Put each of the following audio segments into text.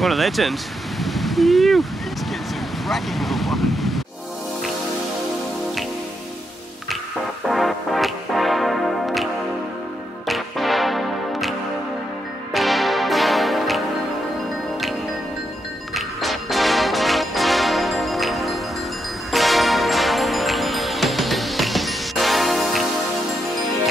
What a legend. Ew. This kid's a cracking little one.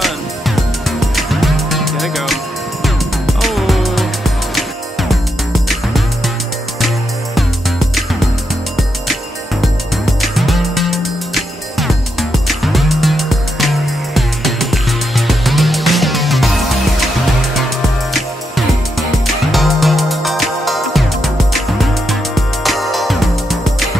Oh,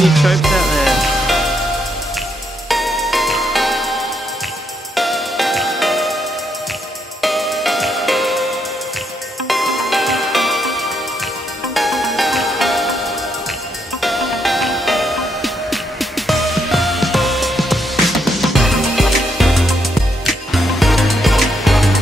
many tropes out there.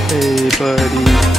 Hey, buddy.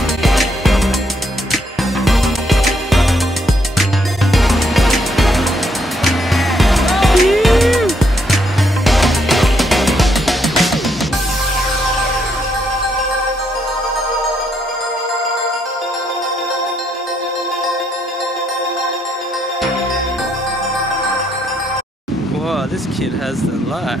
Wow, this kid has the life.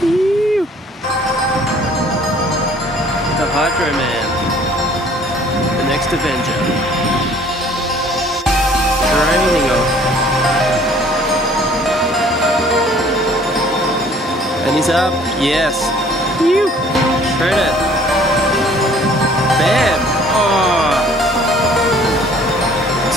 Ew. The Hydro Man. The next Avenger. Training off. And he's up. Yes. Ew. Shred it. Bam. Oh.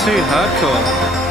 Too hardcore.